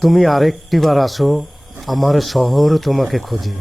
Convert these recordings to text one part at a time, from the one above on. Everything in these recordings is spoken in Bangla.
তুমি আরেকটিবার আসো, আমার শহর তোমাকে খোঁজে।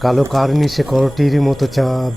কালো কার্নিশে করটির মতো চাঁদ,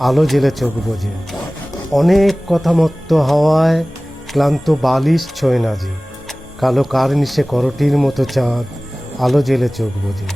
আলো জেলে চোখ বোঝে। অনেক কথা মত্ত হাওয়ায় ক্লান্ত বালিশ ছয় না যে কালো কার্নিশে করটির মতো চাঁদ, আলো জেলে চোখ বোঝে।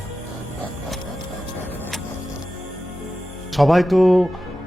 সবাই তো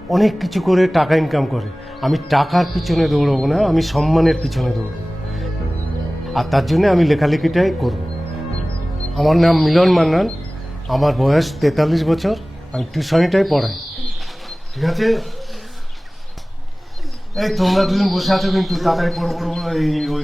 অনেক কিছু করে টাকা ইনকাম করে। আমি টাকার পিছনে দৌড়বো না, আমি সম্মানের পিছনে দৌড়বো। আর তার জন্য আমি লেখালেখিটাই করব। আমার নাম মিলন মান্নান। আমার বয়স তেতাল্লিশ বছর। আমি টিউশনিটাই পড়াই। ঠিক আছে? এই তোমরা দুজন বসে আছো কিন্তু তাড়াতাড়ি বড় বড় এই, ওই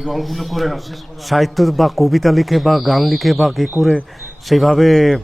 করে নাও। সাহিত্য বা কবিতা লিখে বা গান লিখে বা কে করে সেইভাবে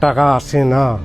টাকা আসে না।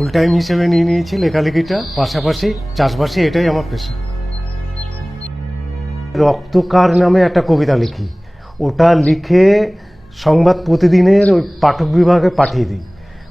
ফুল টাইম হিসেবে নিয়ে নিয়েছি লেখালেখিটা পাশাপাশি চাষবাসে এটাই আমার পেশা রক্তকার নামে একটা কবিতা লিখি। ওটা লিখে সংবাদ প্রতিদিনের ওই পাঠক বিভাগে পাঠিয়ে দিই।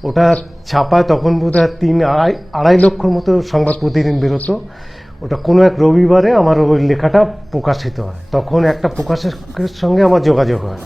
ওটা ছাপায় তখন বোধ হয় তিন আড়াই আড়াই লক্ষর মতো সংবাদ প্রতিদিন বেরোতো। ওটা কোনো এক রবিবারে আমার ওই লেখাটা প্রকাশিত হয়। তখন একটা প্রকাশকের সঙ্গে আমার যোগাযোগ হয়।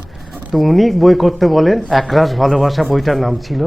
তো উনি বই করতে বলেন, একরাশ ভালোবাসা বইটার নাম ছিল।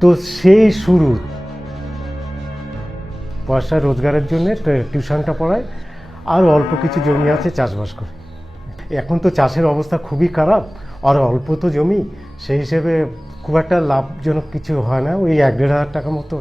তো সেই শুরু পয়সা রোজগারের জন্য টিউশনটা পড়াই আর অল্প কিছু জমি আছে চাষবাস করে। এখন তো চাষের অবস্থা খুবই খারাপ আর অল্প তো জমি সেই হিসেবে খুব একটা লাভজনক কিছু হয় না ওই এক দেড় হাজার টাকা মতো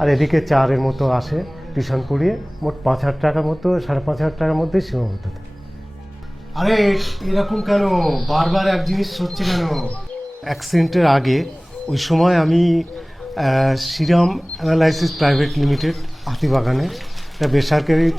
আর এদিকে চারের মতো আসে টিউশন পড়িয়ে মোট পাঁচ হাজার টাকার মতো সাড়ে পাঁচ হাজার টাকার মধ্যেই সীমাবদ্ধ থাকে। আরে এরকম কেন? বারবার এক জিনিস হচ্ছে কেন? অ্যাক্সিডেন্টের আগে ওই সময় আমি শ্রীরাম অ্যানালাইসিস প্রাইভেট লিমিটেড, হাতিবাগানে। একটা বেসরকারি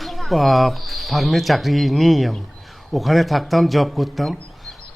ফার্মে চাকরি নিই আমি। ওখানে থাকতাম জব করতাম।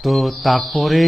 তো তারপরে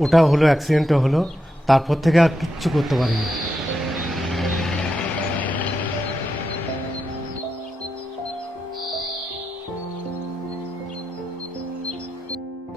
ওটা হলো অ্যাক্সিডেন্টটা হলো। তারপর থেকে আর কিচ্ছু করতে পারিনি।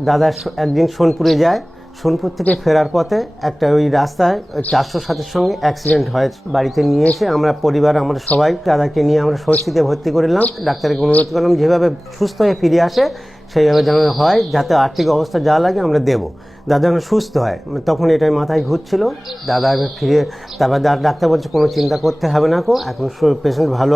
দাদা একদিন সোনপুরে যায়। সোনপুর থেকে ফেরার পথে একটা ওই রাস্তায় ওই চারশো সাতের সঙ্গে অ্যাক্সিডেন্ট হয়। বাড়িতে নিয়ে এসে আমরা পরিবার, আমরা সবাই দাদাকে নিয়ে আমরা স্বস্তিতে ভর্তি করলাম ডাক্তারকে অনুরোধ করলাম, যেভাবে সুস্থ হয়ে ফিরে আসে, সেইভাবে যেন হয়, যাতে আর্থিক অবস্থা যা লাগে আমরা দেবো। দাদা যেন সুস্থ হয়। তখন এটাই মাথায় ঘুরছিল। দাদা ফিরে, তারপর দা- ডাক্তার বলছে, কোনো চিন্তা করতে হবে না কো এখন পেশেন্ট ভালো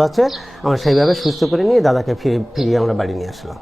আছে। আমরা সেইভাবে সুস্থ করে নিয়ে দাদাকে ফিরে, ফিরিয়ে আমরা বাড়ি নিয়ে আসলাম।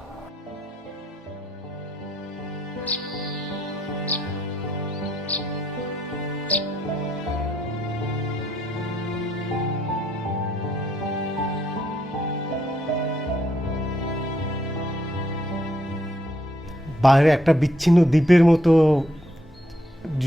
বাইরে একটা বিচ্ছিন্ন দ্বীপের মতো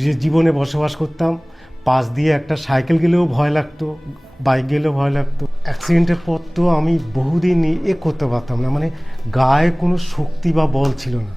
যে জীবনে বসবাস করতাম, পাশ দিয়ে একটা সাইকেল গেলেও ভয় লাগতো, বাইক গেলেও ভয় লাগতো। অ্যাক্সিডেন্টের পর তো আমি বহুদিন এ করতে পারতাম না মানে গায়ে কোনো শক্তি বা বল ছিল না।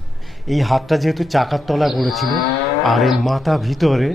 এই হাতটা যেহেতু চাকার তলা গড়েছিল আর এই মাথা ভিতরে,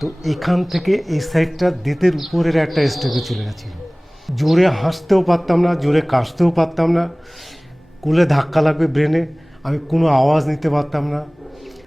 তো এখান থেকে এই সাইডটা দেতের উপরের একটা স্টেপে চলে গেছিল। জোরে হাসতেও পারতাম না, জোরে কাশতেও পারতাম না, কুলে ধাক্কা লাগবে ব্রেনে আমি কোনো আওয়াজ নিতে পারতাম না,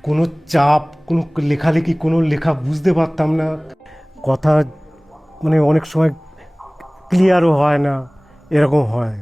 কোনো চাপ, কোনো লেখালেখি, কোনো লেখা বুঝতে পারতাম না। কথা মানে অনেক সময় ক্লিয়ারও হয় না, এরকম হয়।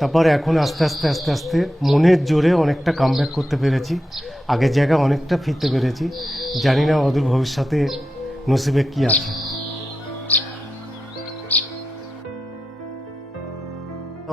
তারপর এখন আস্তে আস্তে আস্তে আস্তে মনের জোরে অনেকটা কামব্যাক করতে পেরেছি, আগের জায়গায় অনেকটা ফিরতে পেরেছি। জানি না অদূর ভবিষ্যতে নসিবে কি আছে।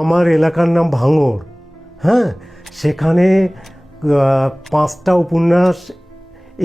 আমার এলাকার নাম ভাঙর হ্যাঁ? সেখানে পাঁচটা উপন্যাস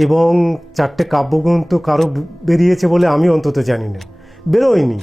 এবং চারটে কাব্যগ্রন্থ কারও বেরিয়েছে বলে আমি অন্তত জানি না। বেরোয়নি।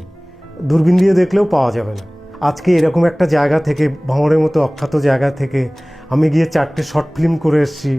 দূরবীন দিয়ে দেখলেও পাওয়া যাবে না। আজকে এরকম একটা জায়গা থেকে ভাঙরের মতো অখ্যাত জায়গা থেকে আমি গিয়ে চারটে শর্ট ফিল্ম করে এসেছি,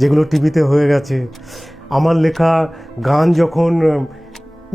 যেগুলো টিভিতে হয়ে গেছে। আমার লেখা গান যখন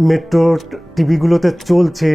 মেট্রো টিভিগুলোতে চলছে,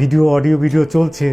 ভিডিও, অডিও, ভিডিও চলছে,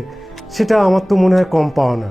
সেটা আমার তো মনে হয় কম পাওয়া না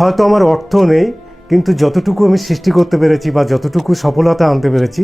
হয়তো আমার অর্থ নেই কিন্তু যতটুকু আমি সৃষ্টি করতে পেরেছি বা যতটুকু সফলতা আনতে পেরেছি,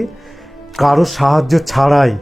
কারও সাহায্য ছাড়াই,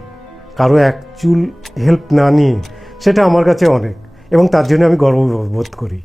কারও অ্যাকচুয়াল হেল্প না নিয়ে, সেটা আমার কাছে অনেক এবং তার জন্য আমি গর্ববোধ করি।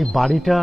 এই বাড়িটা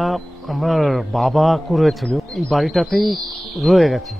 আমার বাবা করেছিল, এই বাড়িটাতেই রয়ে গেছি।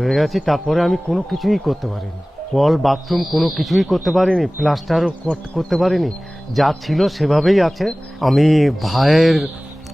রয়ে গেছি, তারপরে আমি কোনো কিছুই করতে পারিনি। কল বাথরুম কোনো কিছুই করতে পারিনি, প্লাস্টারও কর- করতে পারিনি। যা ছিল সেভাবেই আছে। আমি ভাইয়ের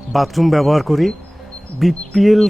বাথরুম ব্যবহার করি। বিপিএল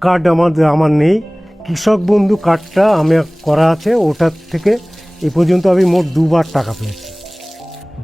কার্ড আমার আমার নেই। কৃষক বন্ধু কার্ডটা আমি করা আছে ওটার থেকে এ পর্যন্ত আমি মোট দুবার টাকা পেয়েছি।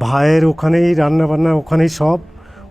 ভাইয়ের ওখানেই রান্না বান্না ওখানেই সব।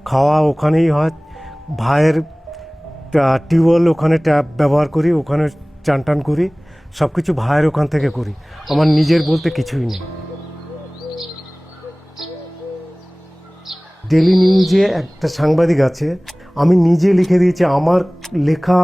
খাওয়া ওখানেই হয়। ভাইয়ের টিউবওয়েল ওখানে ট্যাপ ব্যবহার করি, ওখানে চান টান করি সব কিছু ভাইয়ের ওখান থেকে করি। আমার নিজের বলতে কিছুই নেই। ডেলি নিউজে একটা সাংবাদিক আছে, আমি নিজে লিখে দিয়েছি, আমার লেখা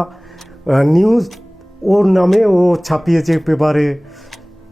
নিউজ ওর নামে ও ছাপিয়েছে পেপারে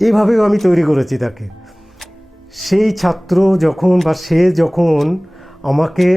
এইভাবেও আমি তৈরি করেছি তাকে। সেই ছাত্র যখন বা সে যখন আমাকে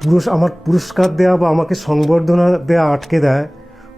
পুরস আমার পুরস্কার দেওয়া বা আমাকে সংবর্ধনা দেয়া আটকে দেয়,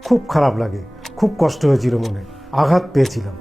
খুব খারাপ লাগে। খুব কষ্ট হয়েছিল মনে আঘাত পেয়েছিলাম।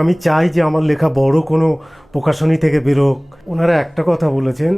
আমি চাই যে আমার লেখা বড় কোনো প্রকাশনী থেকে বেরোক। ওনারা একটা কথা বলেছেন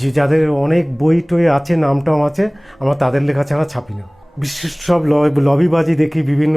যে, যাদের অনেক বই টই আছে নামটাম আছে, আমরা তাদের লেখা ছাড়া ছাপি না। বিশেষ সব লবিবাজি দেখি বিভিন্ন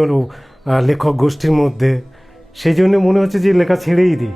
লেখক গোষ্ঠীর মধ্যে। সেই জন্য মনে হচ্ছে যে লেখা ছেড়েই দিই।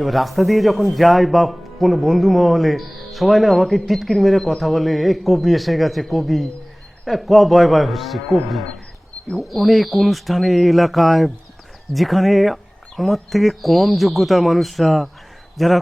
এবার রাস্তা দিয়ে যখন যাই বা কোনো বন্ধু মহলে, সবাই না আমাকে টিটকির মেরে কথা বলে এই কবি এসে গেছে, কবি। ক বয় বয় হচ্ছে, কবি। অনেক অনুষ্ঠানে এলাকায়, যেখানে আমার থেকে কম যোগ্যতার মানুষরা, যারা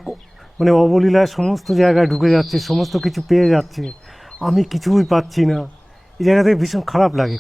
মানে অবলীলায় সমস্ত জায়গায় ঢুকে যাচ্ছে, সমস্ত কিছু পেয়ে যাচ্ছে। আমি কিছুই পাচ্ছি না। এই জায়গাতে ভীষণ খারাপ লাগে।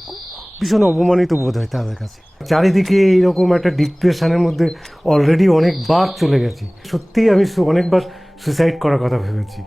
ভীষণ অপমানিত বোধ হয় তাদের কাছে। চারিদিকে এইরকম একটা ডিপ্রেশনের মধ্যে অলরেডি অনেকবার চলে গেছি। সত্যিই আমি অনেকবার সুইসাইড করার কথা ভেবেছি।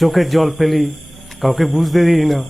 চোখের জল ফেলি, কাউকে বুঝতে দিই না।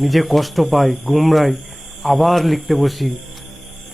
নিজে কষ্ট পাই, গুমরাই, আবার লিখতে বসি,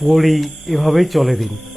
পড়ি, এভাবেই চলে দিন।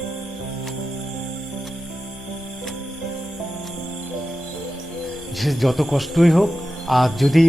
যত কষ্টই হোক, আর যদি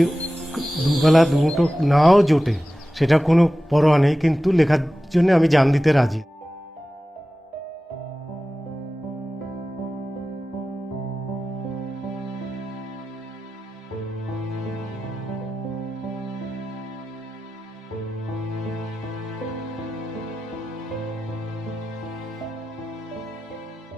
দুবেলা দুমুটো নাও জোটে সেটা কোনো পরোয়া নেই, কিন্তু লেখার জন্য আমি জান দিতে রাজি।